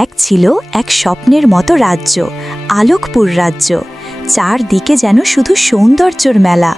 এক ছিল এক স্বপ্নের মতো রাজ্য, আলোকপুর রাজ্য, চারদিকে যেন শুধু সৌন্দর্যর মেলা।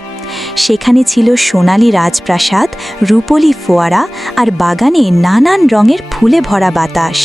সেখানে ছিল সোনালী রাজপ্রাসাদ, রূপলি ফোয়ারা আর বাগানে নানান রঙের ফুলে ভরা বাতাস।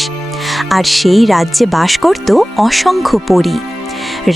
আর সেই রাজ্যে বাস করত অসংখ্য পরী।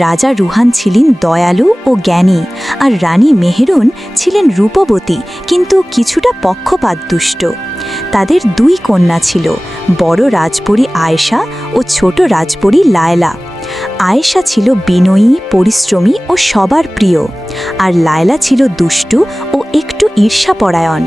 রাজা রুহান ছিলেন দয়ালু ও জ্ঞানী, আর রানী মেহেরুন ছিলেন রূপবতী, কিন্তু কিছুটা পক্ষপাত দুষ্ট তাদের দুই কন্যা ছিল, বড় রাজপরী আয়েশা ও ছোট রাজপরী লায়লা। আয়েশা ছিল বিনয়ী, পরিশ্রমী ও সবার প্রিয়, আর লায়লা ছিল দুষ্টু ও একটু ঈর্ষাপরায়ণ।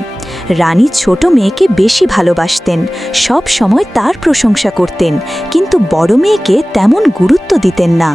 রানী ছোট মেয়েকে বেশি ভালোবাসতেন, সব সময় তার প্রশংসা করতেন, কিন্তু বড় মেয়েকে তেমন গুরুত্ব দিতেন না।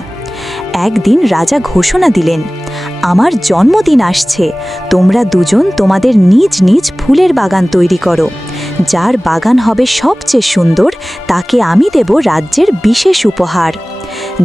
একদিন রাজা ঘোষণা দিলেন, আমার জন্মদিন আসছে, তোমরা দুজন তোমাদের নিজ নিজ ফুলের বাগান তৈরি করো যার বাগান হবে সবচেয়ে সুন্দর, তাকে আমি দেব রাজ্যের বিশেষ উপহার।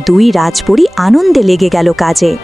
দুই রাজপরী আনন্দে লেগে গেল কাজে।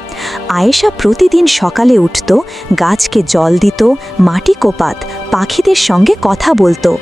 আয়েশা প্রতিদিন সকালে উঠত, গাছকে জল দিত, মাটি কোপাত, পাখিদের সঙ্গে কথা বলতো।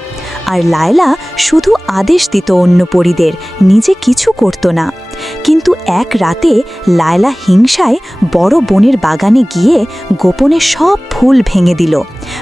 আর লায়লা শুধু আদেশ দিত অন্য পরীদের নিজে কিছু করত না। কিন্তু এক রাতে লায়লা হিংসায় বড় বনের বাগানে গিয়ে গোপনে সব ফুল ভেঙে দিল।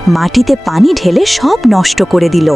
মাটিতে পানি ঢেলে সব নষ্ট করে দিল।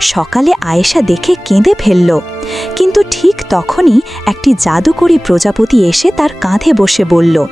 সকালে আয়েশা দেখে কেঁদে ফেলল। কিন্তু ঠিক তখনই একটি জাদুকরী প্রজাপতি এসে তার কাঁধে বসে বলল,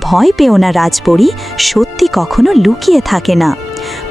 ভয় পেও না রাজপরী সত্যি কখনো লুকিয়ে থাকে না।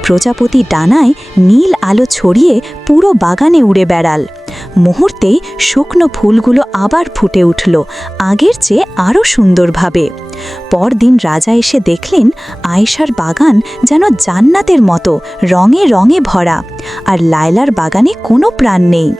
প্রজাপতি ডানায় নীল আলো ছড়িয়ে পুরো বাগানে উড়ে বেড়াল। মুহূর্তেই শুকনো ফুলগুলো আবার ফুটে উঠল, আগের চেয়ে আরও সুন্দরভাবে। পরদিন রাজা এসে দেখলেন আয়েশার বাগান যেন জান্নাতের মতো, রঙে রঙে ভরা, আর লায়লার বাগানে কোনো প্রাণ নেই।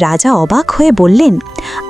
রাজা অবাক হয়ে বললেন,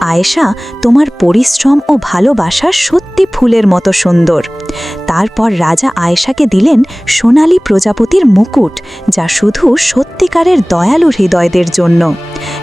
আয়েশা, তোমার পরিশ্রম ও ভালোবাসা সত্যি ফুলের মতো সুন্দর। তারপর রাজা আয়েশাকে দিলেন সোনালী প্রজাপতির মুকুট, যা শুধু সত্যিকারের দয়ালু হৃদয়দের জন্য।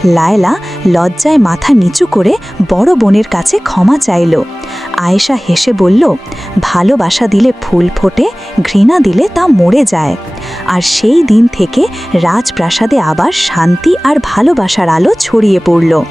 লায়লা লজ্জায় মাথা নিচু করে বড় বোনের কাছে ক্ষমা চাইল। আয়েশা হেসে বলল, ভালোবাসা দিলে ফুল ফোটে, ঘৃণা দিলে তা মরে যায়। আর সেই দিন থেকে রাজপ্রাসাদে আবার শান্তি আর ভালোবাসার আলো ছড়িয়ে পড়ল।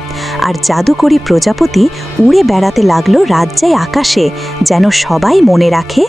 আর জাদুকরী প্রজাপতি উড়ে বেড়াতে লাগল রাজ্যায় আকাশে, যেন সবাই মনে রাখে